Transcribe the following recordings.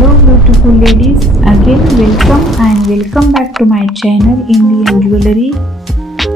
Hello beautiful ladies, again welcome and welcome back to my channel Indian Jewelry.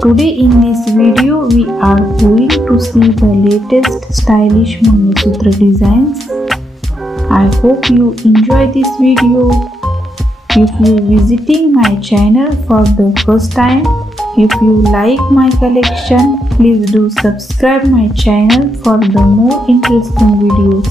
Today in this video we are going to see the latest stylish Mangalsutra designs. I hope you enjoy this video. If you visiting my channel for the first time, if you like my collection, please do subscribe my channel for the more interesting videos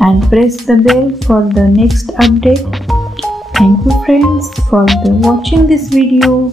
and press the bell for the next update. Thank you friends for watching this video.